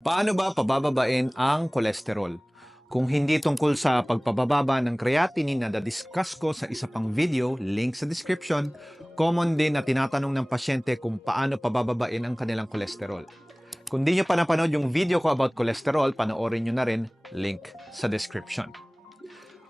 Paano ba pabababain ang kolesterol? Kung hindi tungkol sa pagpababa ng creatinine na na-discuss ko sa isa pang video, link sa description, common din na tinatanong ng pasyente kung paano pabababain ang kanilang kolesterol. Kung di nyo pa napanood yung video ko about kolesterol, panoorin nyo na rin, link sa description.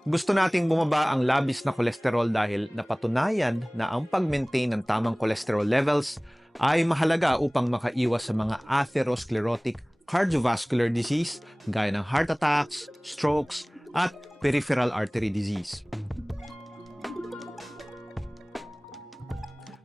Gusto nating bumaba ang labis na kolesterol dahil napatunayan na ang pag-maintain ng tamang cholesterol levels ay mahalaga upang makaiwas sa mga atherosclerotic cardiovascular disease gaya ng heart attacks, strokes, at peripheral artery disease.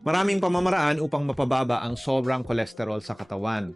Maraming pamamaraan upang mapababa ang sobrang kolesterol sa katawan.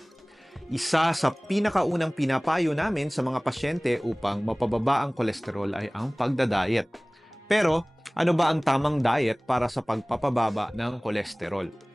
Isa sa pinakaunang pinapayo namin sa mga pasyente upang mapababa ang kolesterol ay ang pagdadayet. Pero ano ba ang tamang diet para sa pagpapababa ng kolesterol?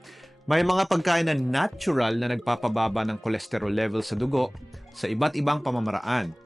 May mga pagkain na natural na nagpapababa ng cholesterol level sa dugo sa iba't ibang pamamaraan.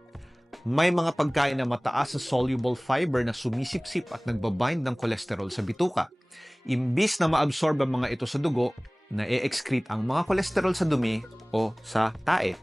May mga pagkain na mataas sa soluble fiber na sumisipsip at nagbabind ng kolesterol sa bituka. Imbis na maabsorb ang mga ito sa dugo, na-excrete ang mga kolesterol sa dumi o sa tae.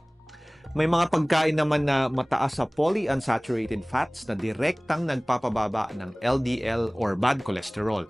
May mga pagkain naman na mataas sa polyunsaturated fats na direktang nagpapababa ng LDL or bad cholesterol.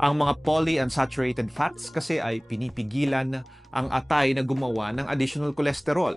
Ang mga polyunsaturated fats kasi ay pinipigilan ang atay na gumawa ng additional cholesterol.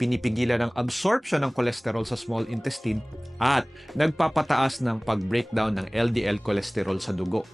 Pinipigilan ang absorption ng cholesterol sa small intestine at nagpapataas ng pag-breakdown ng LDL cholesterol sa dugo.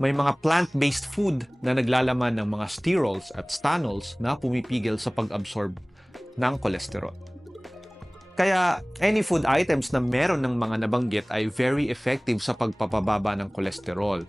May mga plant-based food na naglalaman ng mga sterols at stanols na pumipigil sa pag-absorb ng cholesterol. Kaya any food items na meron ng mga nabanggit ay very effective sa pagpapababa ng cholesterol.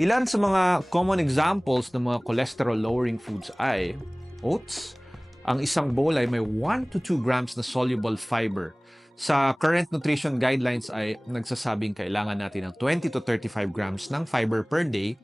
Ilan sa mga common examples ng mga cholesterol-lowering foods ay oats. Ang isang bowl ay may 1 to 2 grams na soluble fiber. Sa current nutrition guidelines ay nagsasabing kailangan natin ng 20 to 35 grams ng fiber per day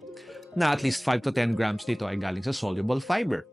na at least 5 to 10 grams dito ay galing sa soluble fiber.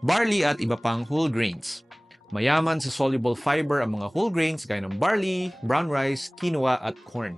Barley at iba pang whole grains. Mayaman sa soluble fiber ang mga whole grains gaya ng barley, brown rice, quinoa at corn.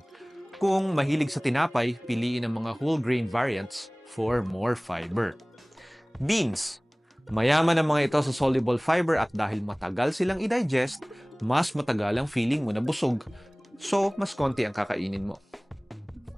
Kung mahilig sa tinapay, piliin ang mga whole grain variants for more fiber. Beans. Mayaman ang mga ito sa soluble fiber at dahil matagal silang i-digest, mas matagal ang feeling mo na busog. So, mas konti ang kakainin mo.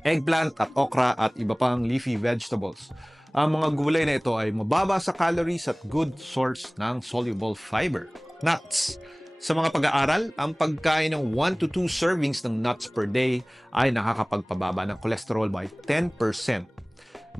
Eggplant at okra at iba pang leafy vegetables. Ang mga gulay na ito ay mababa sa calories at good source ng soluble fiber. Nuts. Sa mga pag-aaral, ang pagkain ng 1 to 2 servings ng nuts per day ay nakakapagpababa ng cholesterol by 10%.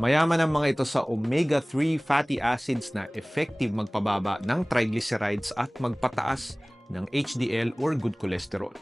Mayaman ang mga ito sa omega-3 fatty acids na effective magpababa ng triglycerides at magpataas ng HDL or good cholesterol.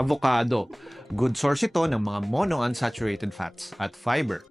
Avocado, good source ito ng mga monounsaturated fats at fiber.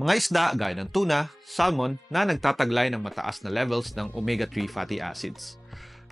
Mga isda gaya ng tuna, salmon na nagtataglay ng mataas na levels ng omega-3 fatty acids.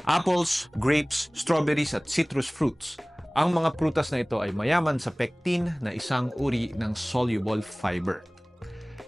Apples, grapes, strawberries at citrus fruits. Ang mga prutas na ito ay mayaman sa pectin na isang uri ng soluble fiber.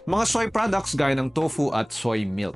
Mga soy products gaya ng tofu at soy milk.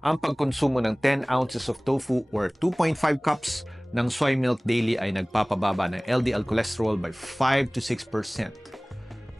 Ang pagkonsumo ng 10 ounces of tofu or 2.5 cups ng soy milk daily ay nagpapababa ng LDL cholesterol by 5 to 6%.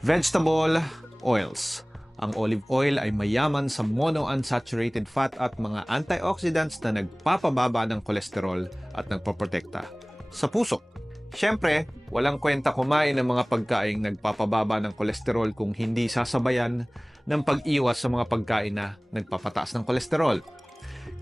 Vegetable oils. Ang olive oil ay mayaman sa monounsaturated fat at mga antioxidants na nagpapababa ng kolesterol at nagpoprotekta sa puso. Siyempre, walang kwenta kumain ng mga pagkain nagpapababa ng kolesterol kung hindi sasabayan ng pag-iwas sa mga pagkain na nagpapataas ng kolesterol.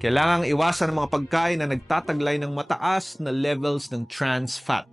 Kailangang iwasan ang mga pagkain na nagtataglay ng mataas na levels ng trans fat.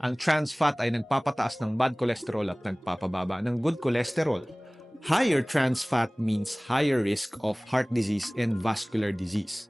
Ang trans fat ay nagpapataas ng bad cholesterol at nagpapababa ng good cholesterol. Higher trans fat means higher risk of heart disease and vascular disease.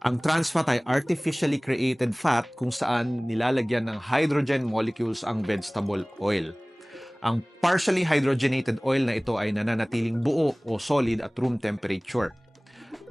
Ang trans fat ay artificially created fat kung saan nilalagyan ng hydrogen molecules ang vegetable oil. Ang partially hydrogenated oil na ito ay nananatiling buo o solid at room temperature.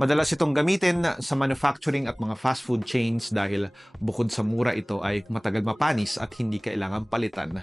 Madalas itong gamitin sa manufacturing at mga fast food chains dahil bukod sa mura ito ay matagal mapanis at hindi kailangan palitan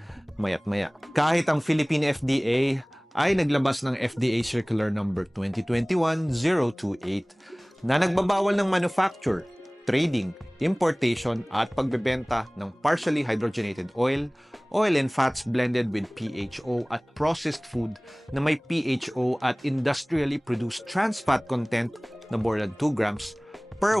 mayat maya. Kahit ang Philippine FDA ay naglabas ng FDA Circular Number 2021-028 na nagbabawal ng manufacture, trading, importation at pagbebenta ng partially hydrogenated oil, oil and fats blended with PHO at processed food na may PHO at industrially produced trans fat content na more than 2 grams per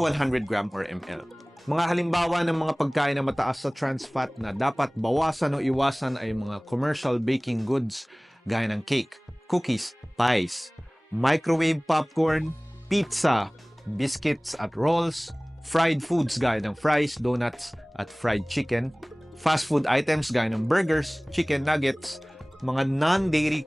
100 gram or ml. Mga halimbawa ng mga pagkain na mataas sa trans fat na dapat bawasan o iwasan ay mga commercial baking goods gaya ng cake, cookies, pies, microwave popcorn, pizza, biscuits at rolls, fried foods gaya ng fries, donuts at fried chicken, fast food items gaya ng burgers, chicken nuggets, mga non-dairy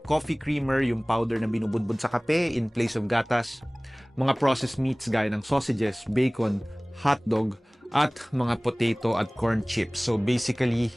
coffee creamer, yung powder na binubudbud sa kape in place of gatas, mga processed meats gaya ng sausages, bacon, hotdog, at mga potato at corn chips. So basically,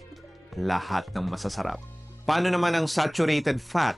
lahat ng masasarap. Paano naman ang saturated fat?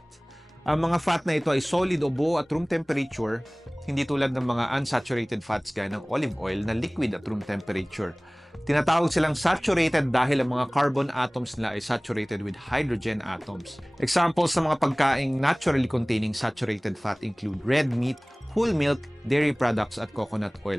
Ang mga fat na ito ay solid o buo at room temperature, hindi tulad ng mga unsaturated fats gaya ng olive oil na liquid at room temperature. Tinatawag silang saturated dahil ang mga carbon atoms nila ay saturated with hydrogen atoms. Examples ng mga pagkaing naturally containing saturated fat include red meat, whole milk, dairy products at coconut oil.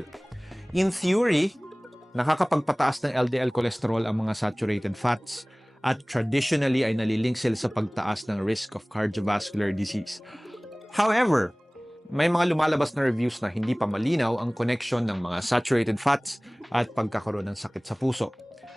In theory, nakakapagpataas ng LDL cholesterol ang mga saturated fats at traditionally ay nalilink sila sa pagtaas ng risk of cardiovascular disease. However, may mga lumalabas na reviews na hindi pa malinaw ang connection ng mga saturated fats at pagkakaroon ng sakit sa puso.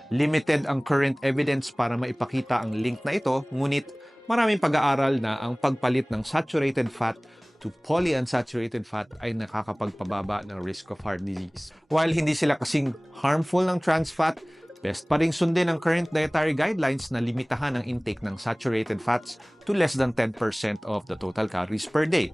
Limited ang current evidence para maipakita ang link na ito, ngunit maraming pag-aaral na ang pagpalit ng saturated fat to polyunsaturated fat ay nakakapagpababa ng risk of heart disease. While hindi sila kasing harmful ng trans fat, best pa rin sundin ang current dietary guidelines na limitahan ang intake ng saturated fats to less than 10% of the total calories per day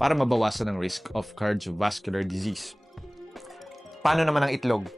para mabawasan ang risk of cardiovascular disease. Paano naman ang itlog?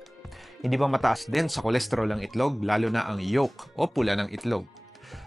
Hindi ba mataas din sa kolesterol ang itlog, lalo na ang yolk o pula ng itlog?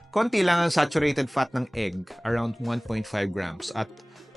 Konti lang ang saturated fat ng egg, around 1.5 grams, at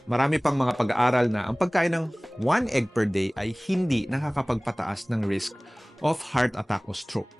marami pang mga pag-aaral na ang pagkain ng 1 egg per day ay hindi nakakapagpataas ng risk of heart attack o stroke.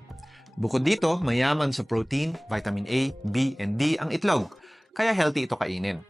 Bukod dito, mayaman sa protein, vitamin A, B, and D ang itlog, kaya healthy ito kainin.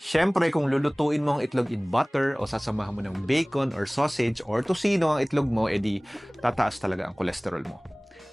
Siyempre, kung lulutuin mo ang itlog in butter o sasamahan mo ng bacon or sausage or tosino ang itlog mo, edi tataas talaga ang kolesterol mo.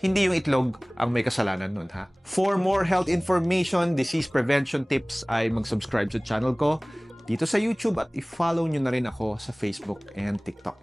Hindi yung itlog ang may kasalanan nun, ha? For more health information, disease prevention tips, ay mag-subscribe sa channel ko dito sa YouTube at i-follow nyo na rin ako sa Facebook and TikTok.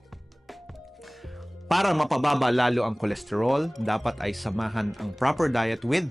Para mapababa lalo ang kolesterol, dapat ay samahan ang proper diet with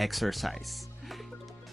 exercise.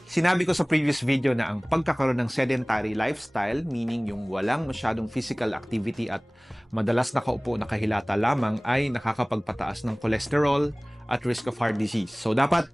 Sinabi ko sa previous video na ang pagkakaroon ng sedentary lifestyle, meaning yung walang masyadong physical activity at madalas nakaupo nakahilata lamang ay nakakapagpataas ng cholesterol at risk of heart disease. So dapat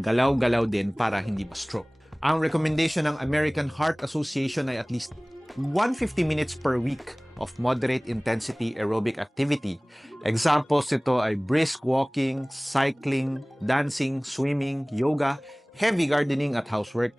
galaw-galaw din para hindi ma-stroke. Ang recommendation ng American Heart Association ay at least 150 minutes per week of moderate intensity aerobic activity. Examples nito ay brisk walking, cycling, dancing, swimming, yoga, heavy gardening at housework,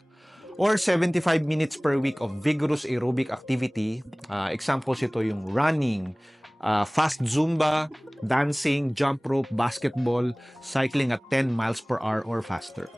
or 75 minutes per week of vigorous aerobic activity. Uh, examples ito yung running, uh, fast zumba, dancing, jump rope, basketball, cycling at 10 miles per hour or faster.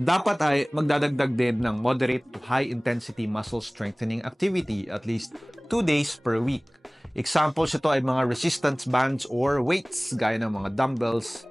Dapat ay magdadagdag din ng moderate to high intensity muscle strengthening activity at least 2 days per week. Examples ito ay mga resistance bands or weights gaya ng mga dumbbells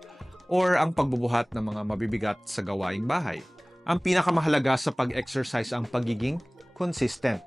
or ang pagbubuhat ng mga mabibigat sa gawaing bahay. Ang pinakamahalaga sa pag-exercise ang pagiging consistent.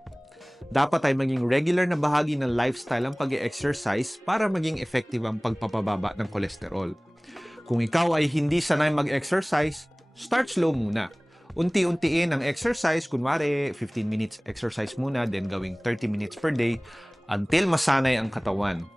Dapat ay maging regular na bahagi ng lifestyle ang pag-exercise para maging effective ang pagpapababa ng kolesterol. Kung ikaw ay hindi sanay mag-exercise, start slow muna. Unti-untiin ang exercise, kunwari 15 minutes exercise muna, then gawing 30 minutes per day until masanay ang katawan.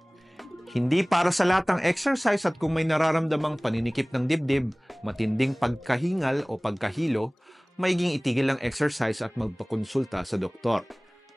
Hindi para sa latang exercise at kung may nararamdamang paninikip ng dibdib, matinding pagkahingal o pagkahilo, maiging itigil ang exercise at magpakonsulta sa doktor.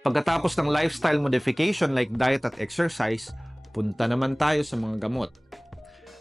Pagkatapos ng lifestyle modification like diet at exercise, punta naman tayo sa mga gamot.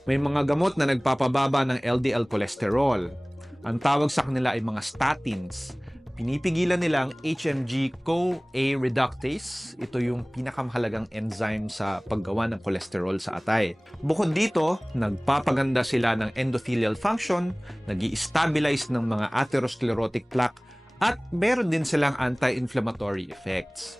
May mga gamot na nagpapababa ng LDL cholesterol. Ang tawag sa kanila ay mga statins. Pinipigilan nila ang HMG-CoA reductase. Ito yung pinakamahalagang enzyme sa paggawa ng kolesterol sa atay. Bukod dito, nagpapaganda sila ng endothelial function, nag stabilize ng mga atherosclerotic plaque, at meron din silang anti-inflammatory effects.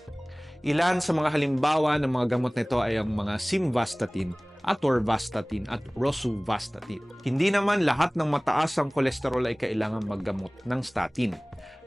Ilan sa mga halimbawa ng mga gamot nito ay ang mga simvastatin, atorvastatin at rosuvastatin. Hindi naman lahat ng mataas ang kolesterol ay kailangan maggamot ng statin.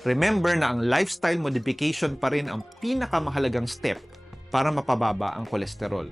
Remember na ang lifestyle modification pa rin ang pinakamahalagang step para mapababa ang kolesterol.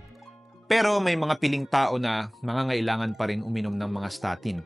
Pero may mga piling tao na nangangailangan pa rin uminom ng mga statin.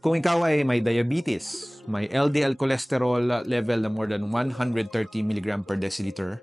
Kung ikaw ay may diabetes, may LDL cholesterol level na more than 130 mg per deciliter,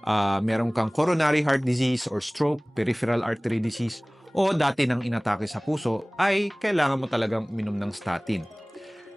ah meron kang coronary heart disease or stroke, peripheral artery disease, o dati nang inatake sa puso, ay kailangan mo talagang uminom ng statin.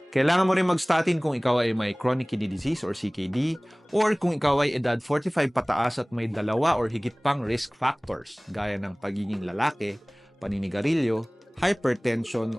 Kailangan mo rin mag-statin kung ikaw ay may chronic kidney disease or CKD or kung ikaw ay edad 45 pataas at may dalawa or higit pang risk factors gaya ng pagiging lalaki, paninigarilyo, hypertension,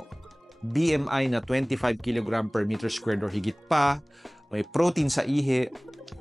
BMI na 25 kg per meter squared or higit pa, may protein sa ihi,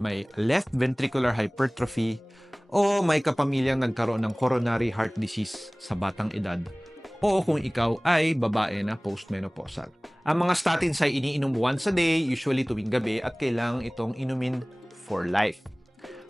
may left ventricular hypertrophy, o may kapamilyang nagkaroon ng coronary heart disease sa batang edad, o kung ikaw ay babae na postmenopausal. Ang mga statins ay iniinom once a day, usually tuwing gabi, at kailangang itong inumin for life.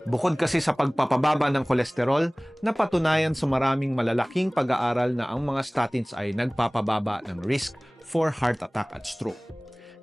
Bukod kasi sa pagpapababa ng kolesterol, napatunayan sa maraming malalaking pag-aaral na ang mga statins ay nagpapababa ng risk for heart attack at stroke.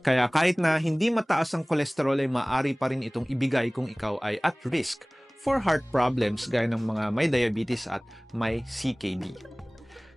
Kaya kahit na hindi mataas ang kolesterol ay maaari pa rin itong ibigay kung ikaw ay at risk for heart problems gaya ng mga may diabetes at may CKD.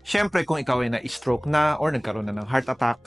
Siyempre kung ikaw ay na-stroke na or nagkaroon na ng heart attack,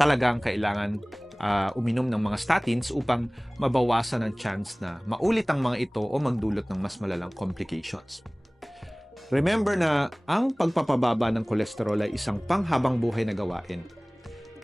talagang kailangan ah, uminom ng mga statins upang mabawasan ang chance na maulit ang mga ito o magdulot ng mas malalang complications. Remember na ang pagpapababa ng kolesterol ay isang panghabang buhay na gawain.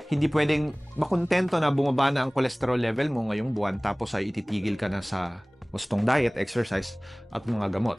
Hindi pwedeng makontento na bumaba na ang kolesterol level mo ngayong buwan tapos ay ititigil ka na sa gustong diet, exercise at mga gamot.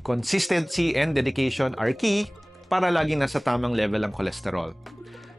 Consistency and dedication are key para laging nasa tamang level ang kolesterol.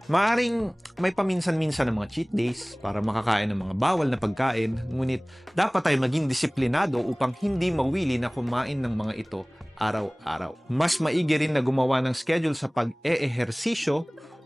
Maaring may paminsan-minsan ng mga cheat days para makakain ng mga bawal na pagkain, ngunit dapat ay maging disiplinado upang hindi mawili na kumain ng mga ito araw-araw. Mas maigi rin na gumawa ng schedule sa pag-e-ehersisyo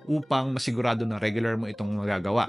upang masigurado na regular mo itong magagawa.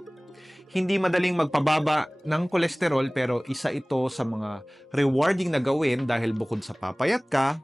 Hindi madaling magpababa ng kolesterol pero isa ito sa mga rewarding na gawin dahil bukod sa papayat ka,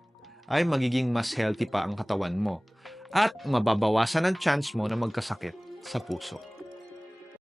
ay magiging mas healthy pa ang katawan mo at mababawasan ang chance mo na magkasakit sa puso.